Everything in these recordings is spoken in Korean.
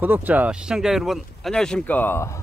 구독자, 시청자 여러분, 안녕하십니까.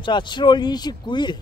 자, 7월 29일,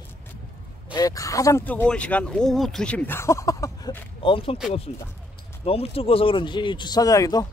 가장 뜨거운 시간 오후 2시입니다. 엄청 뜨겁습니다. 너무 뜨거워서 그런지 주차장에도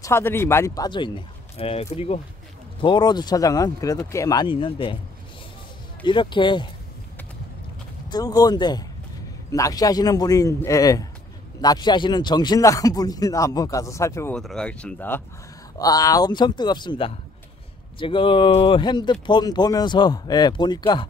차들이 많이 빠져 있네요. 예, 그리고 도로 주차장은 그래도 꽤 많이 있는데, 이렇게 뜨거운데, 낚시하시는 분이, 예, 낚시하시는 정신 나간 분이 있나 한번 가서 살펴보도록 하겠습니다. 와, 엄청 뜨겁습니다. 지금 핸드폰 보면서 예, 보니까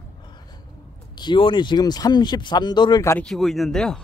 기온이 지금 33도를 가리키고 있는데요.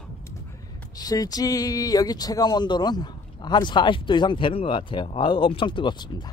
실제 여기 체감 온도는 한 40도 이상 되는 것 같아요. 아, 엄청 뜨겁습니다.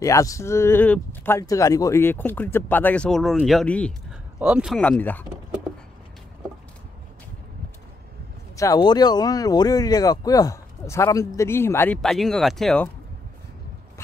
이 아스팔트가 아니고 이게 콘크리트 바닥에서 올라오는 열이 엄청납니다. 자, 월요, 오늘 월요일에 갔고요. 사람들이 많이 빠진 것 같아요.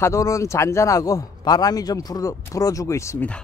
파도는 잔잔하고 바람이 좀 불어, 불어주고 있습니다.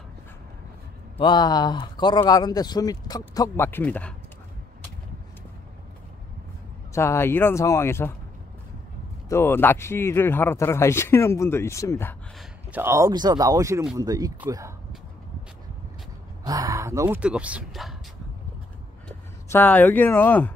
와, 걸어가는데 숨이 턱턱 막힙니다. 자, 이런 상황에서 또 낚시를 하러 들어가시는 분도 있습니다. 저기서 나오시는 분도 있고요. 아, 너무 뜨겁습니다. 자, 여기는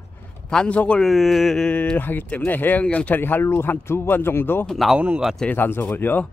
단속을 하기 때문에 해양경찰이 하루 한 두 번 정도 나오는 것 같아요 단속을요.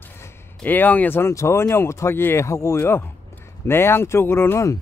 해양에서는 전혀 못하게 하고요. 내양 쪽으로는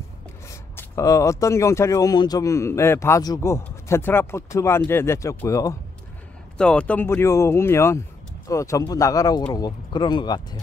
어, 떤 경찰이 오면 좀 예, 봐주고 테트라포트만 이제 내쫓고요. 또 어떤 분이 오면 또 전부 나가라고 그러고 그런 것 같아요.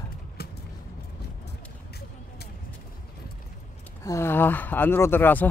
아, 안으로 들어가서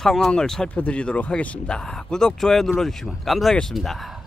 상황을 살펴드리도록 하겠습니다. 구독, 좋아요 눌러주시면 감사하겠습니다.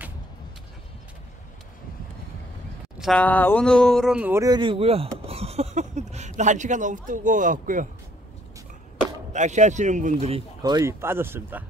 자, 오늘은 월요일이고요. 날씨가 너무 뜨거워갖고요. 낚시하시는 분들이 거의 빠졌습니다.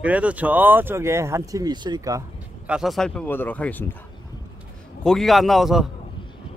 그래도 저쪽에 한 팀이 있으니까 가서 살펴보도록 하겠습니다. 고기가 안 나와서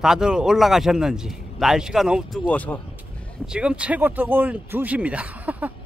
다들 올라가셨는지 날씨가 너무 뜨거워서 지금 최고 뜨거운 2시입니다.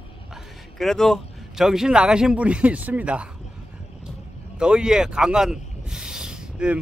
그래도 정신 나가신 분이 있습니다. 더위에 강한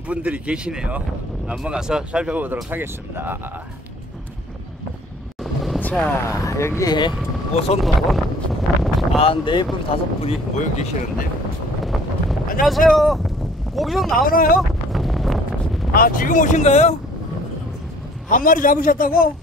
분들이 계시네요. 한번 가서 살펴보도록 하겠습니다. 자, 여기에 오선도원 아, 네 분, 다섯 분이 모여 계시는데요. 안녕하세요. 고기 좀 나오나요? 아, 지금 오신 거예요? 한 마리 잡으셨다고?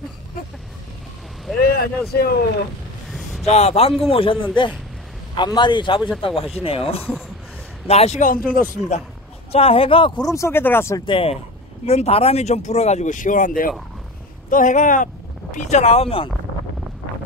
네, 안녕하세요. 자 방금 오셨는데 한 마리 잡으셨다고 하시네요. 날씨가 엄청 덥습니다. 자 해가 구름 속에 들어갔을 때는 바람이 좀 불어가지고 시원한데요. 또 해가 삐져나오면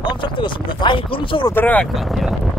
엄청 뜨겁습니다. 다시 구름 속으로 들어갈 것 같아요.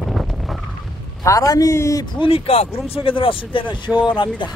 바람이 부니까 구름 속에 들어갔을 때는 시원합니다.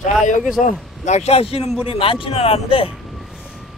자 여기서 낚시하시는 분이 많지는 않은데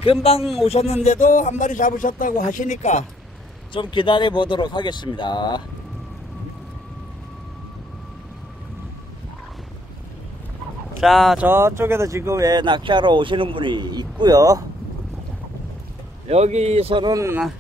금방 오셨는데도 한 마리 잡으셨다고 하시니까 좀 기다려 보도록 하겠습니다. 자, 저쪽에도 지금 왜 낚시하러 오시는 분이 있고요. 여기서는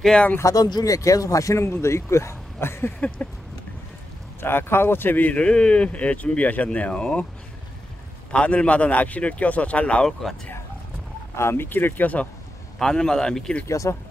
그냥 하던 중에 계속 하시는 분도 있고요. 자, 카고 채비를 예, 준비하셨네요. 바늘마다 낚시를 껴서 잘 나올 것 같아요. 아, 미끼를 껴서, 바늘마다 미끼를 껴서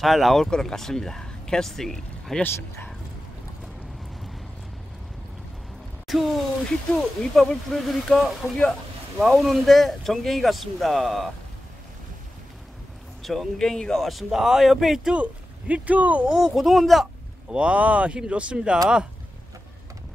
잘 나올 것 같습니다. 캐스팅 하셨습니다. 히트, 히트 밑밥을 뿌려주니까 고기가 나오는데 정갱이 같습니다. 전갱이가 왔습니다. 아, 옆에 히트, 히트, 오, 고등업니다. 와, 힘 좋습니다.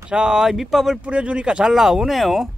자, 밑밥을 뿌려주니까 잘 나오네요.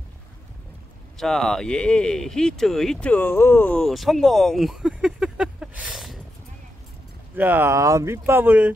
자, 예, 히트, 히트, 어, 성공. 자, 밑밥을,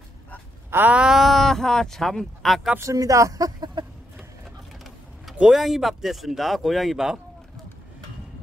아하, 참, 아깝습니다. 고양이 밥 됐습니다. 고양이 밥.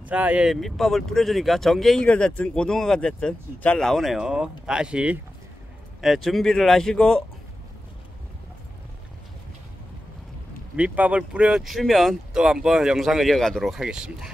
자, 예, 밑밥을 뿌려주니까 정갱이가 됐든 고등어가 됐든 잘 나오네요. 다시 예, 준비를 하시고 밑밥을 뿌려주면 또 한번 영상을 이어가도록 하겠습니다.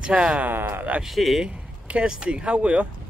자, 낚시 캐스팅 하고요.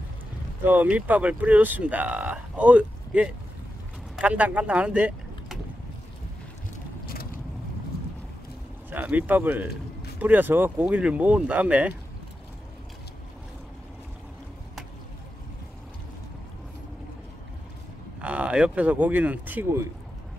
또 밑밥을 뿌려줬습니다. 어, 예, 간당간당 하는데. 자, 밑밥을 뿌려서 고기를 모은 다음에 아, 옆에서 고기는 튀고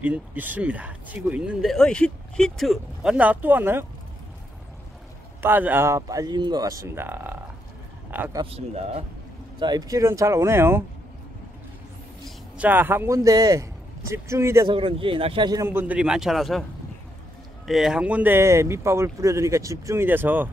있, 습니다 튀고 있는데, 어, 히, 히트! 왔나? 또 왔나요? 빠져, 아, 빠진 것 같습니다. 아깝습니다. 자, 입질은 잘 오네요. 자, 한 군데 집중이 돼서 그런지 낚시하시는 분들이 많지 않아서, 예, 한 군데 밑밥을 뿌려주니까 집중이 돼서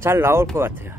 잘 나올 것 같아요.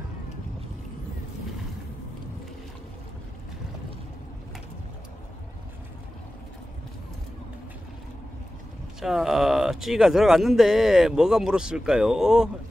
자, 찌가 들어갔는데 뭐가 물었을까요?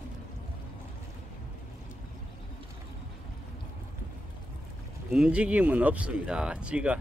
움직임은 없습니다. 찌가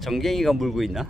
정갱이가 물고 있나?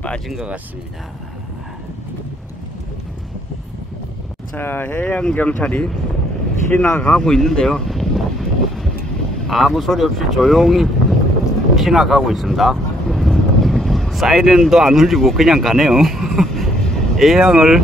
빠진 것 같습니다. 자, 해양경찰이 지나가고 있는데요. 아무 소리 없이 조용히 지나가고 있습니다. 사이렌도 안 울리고 그냥 가네요. A항을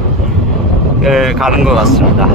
에, 가는 것 같습니다.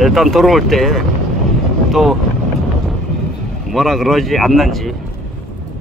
일단 돌아올 때 또 뭐라 그러지 않는지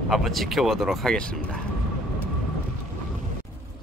한번 지켜보도록 하겠습니다.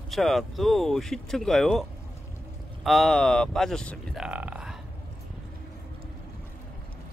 자, 또 히트인가요? 아, 빠졌습니다.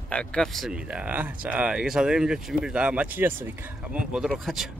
아깝습니다. 자, 여기 사장님들 준비를 다 마치셨으니까 한번 보도록 하죠.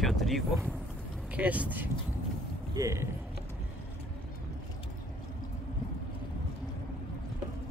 자, 켜드리고 캐스트. 예.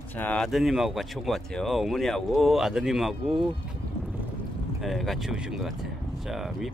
자, 아드님하고 같이 온 것 같아요. 어머니하고 아드님하고 예, 같이 오신 것 같아요. 자, 밑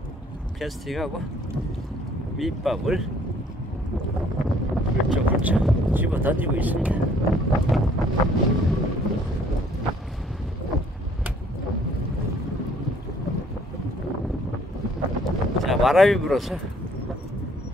캐스팅하고 밑밥을 훌쩍훌쩍 집어 던지고 있습니다. 바람이 불어서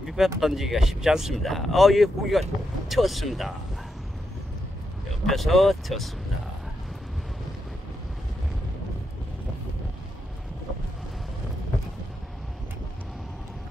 밑밥 던지기가 쉽지 않습니다. 어, 이 고기가 튀었습니다. 옆에서 튀었습니다.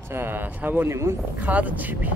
자, 사모님은 카드칩이.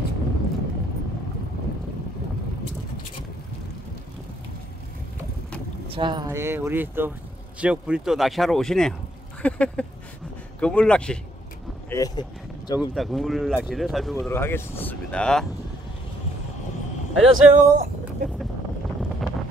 자, 예, 우리 또 지역 분이 또 낚시하러 오시네요. 그물 낚시. 예, 조금 이따 그물 낚시를 살펴보도록 하겠습니다. 안녕하세요.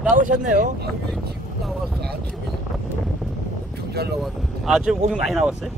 나오셨네요. 아, 왜 지금 나왔어? 아침에 엄청 잘 나왔는데. 아, 지금 고기 많이 나왔어요?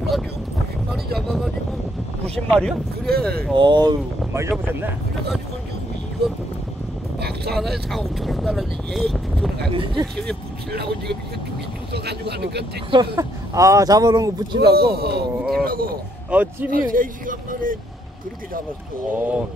우리가 지금 90마리 잡아가지고. 90마리요? 그래. 어우, 많이 잡으셨네. 그래가지고 지금 이거 박스 하나에 4, 5천 원 달라는데 얘 들어가는데 집에 붙이려고 지금 이거 두개 주워가지고 하는 건데. 아, 잡아놓은 거 붙이려고? 어, 붙이려고. 어, 한 집이, 3시간 만에 그렇게 잡았어. 어,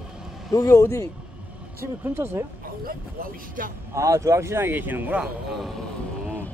여기 어디, 집이 근처세요? 아, 난 중앙시장. 아, 중앙시장에 계시는구나. 어. 어.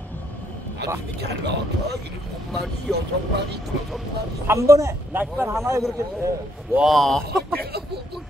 아침에 잘 나왔어. 일곱 마리, 여섯 마리, 다섯 마리. 한 번에, 낚시반 하나에 그렇게, 예. 와. 내가 보고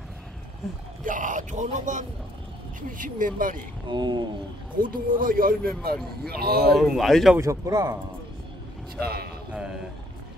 야 저놈한 70 몇 마리 어. 고등어가 열 몇 마리 아우, 야 많이 잡으셨구나. 자 예.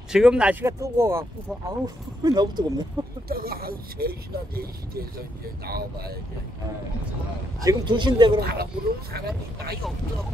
지금 날씨가 뜨거워갖고서, 아우, 너무 뜨겁네. 이따가 한 3시나 4시 돼서 이제 나와봐야지 예. 지금 2시인데 그럼. 바람 부는 사람이 많이 없어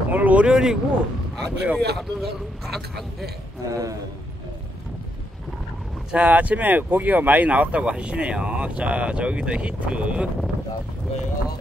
오늘 월요일이고, 아침에. 하던 사람은 다 갔네 예. 자, 아침에 고기가 많이 나왔다고 하시네요. 자, 저기도 히트.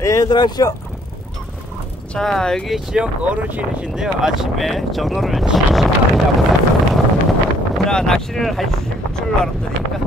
예, 들어가십시오. 자, 여기 지역 어르신이신데요. 아침에 전어를 70마리 잡으셨어요. 자, 낚시를 하실 줄 알았더니까,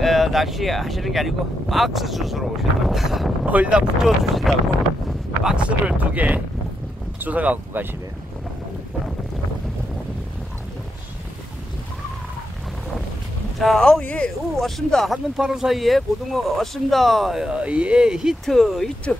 에, 낚시 하시는 게 아니고, 박스 주스로 오셨답니다. 거기다 붙여주신다고, 박스를 두 개 주워 갖고 가시네요. 자, 어, 예, 오, 왔습니다. 한눈 파는 사이에 고등어 왔습니다. 예, 히트, 히트.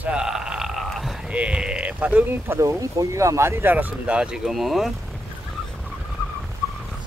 자, 예, 파둥파둥 고기가 많이 자랐습니다. 지금은.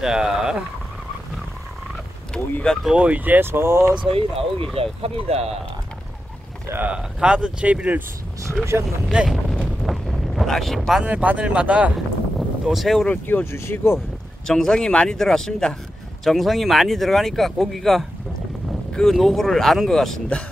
자, 고기가 또 이제 서서히 나오기 시작합니다. 자, 가드 채비를 쓰- 쓰셨는데, 낚시 바늘 바늘마다 또 새우를 끼워 주시고 정성이 많이 들어갔습니다. 정성이 많이 들어가니까 고기가 그 노고를 아는 것 같습니다.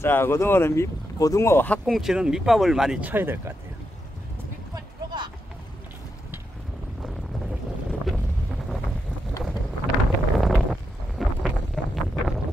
자, 고등어는 밑, 고등어 학꽁치는 밑밥을 많이 쳐야 될 것 같아요.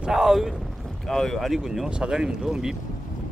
자, 아유, 아유, 아니군요. 사장님도 밑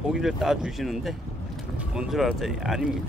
고기를 따 주시는데 뭔 줄 알았더니 아닙니다.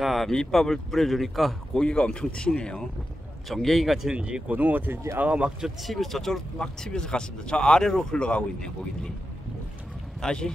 자, 밑밥을 뿌려주니까 고기가 엄청 튀네요. 전갱이가 튀는지 고등어가 튀는지 아막 저 튀면서 저쪽으로 막 튀면서 갔습니다. 저 아래로 흘러가고 있네요 고기들이. 다시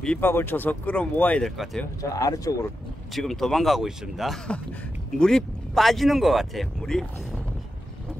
밑밥을 쳐서 끌어 모아야 될 것 같아요. 저 아래쪽으로 지금 도망가고 있습니다. 물이 빠지는 것 같아요. 물이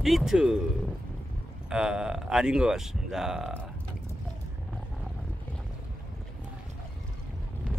히트 아, 아닌 것 같습니다.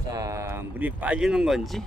자, 물이 빠지는 건지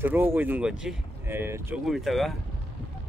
들어오고 있는 건지 예, 조금 있다가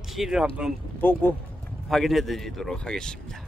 키를 한번 보고 확인해 드리도록 하겠습니다.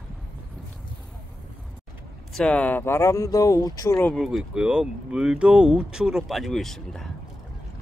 자, 바람도 우측으로 불고 있고요. 물도 우측으로 빠지고 있습니다.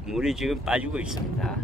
물이 지금 빠지고 있습니다.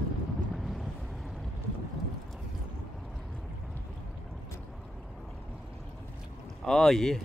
아, 예.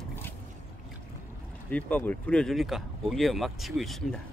밑밥을 뿌려주니까 고기가 막 튀고 있습니다.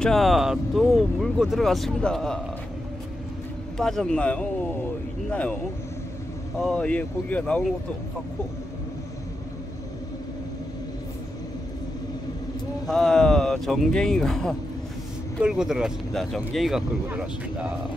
자, 또 물고 들어갔습니다. 빠졌나요? 있나요? 아, 예, 고기가 나오는 것도 같고. 아, 정갱이가 끌고 들어갔습니다. 정갱이가 끌고 들어갔습니다.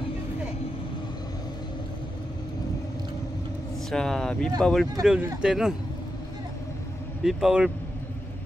자, 밑밥을 뿌려줄 때는, 밑밥을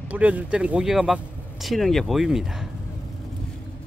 뿌려줄 때는 고기가 막 튀는 게 보입니다.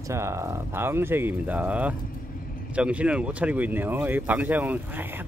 자, 방생입니다. 정신을 못 차리고 있네요. 이 방생은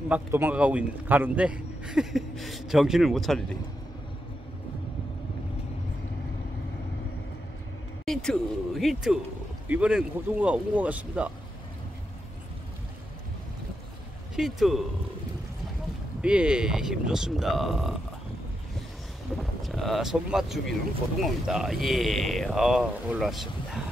막 도망가고 있, 가는데 정신을 못 차리네. 히트, 히트. 이번엔 고등어가 온 것 같습니다. 히트. 예, 힘 좋습니다. 자, 손맛 죽이는 고등어입니다. 예, 아, 올라왔습니다.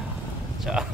자.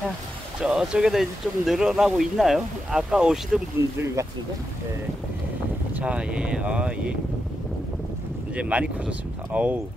자, 저쪽에도 이제 좀 늘어나고 있나요? 아까 오시던 분들 같은데. 예. 자, 예, 아, 예. 이제 많이 커졌습니다. 어우.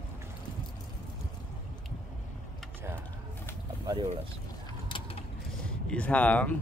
자, 한 마리 올랐습니다. 이상,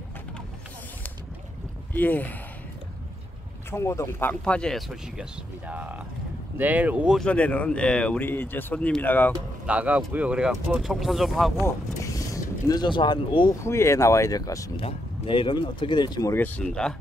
예. 청호동 방파제 소식이었습니다. 내일 오전에는 예, 우리 이제 손님이 나가 나가고요. 그래갖고 청소 좀 하고 늦어서 한 오후에 나와야 될 것 같습니다. 내일은 어떻게 될지 모르겠습니다.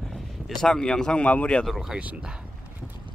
이상 영상 마무리하도록 하겠습니다.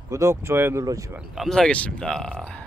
구독, 좋아요 눌러주시면 감사하겠습니다.